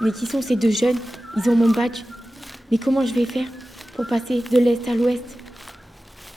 Mais qui sont ces deux jeunes? Ils ont mon badge. Mais comment je vais faire pour passer de l'est à l'ouest?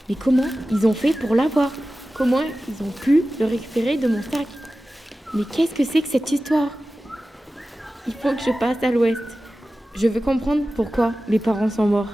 Mais comment ils ont fait pour l'avoir? Comment ils ont pu le récupérer de mon sac? Mais qu'est-ce que c'est que cette histoire? Il faut que je passe à l'ouest. Je veux comprendre pourquoi mes parents sont morts.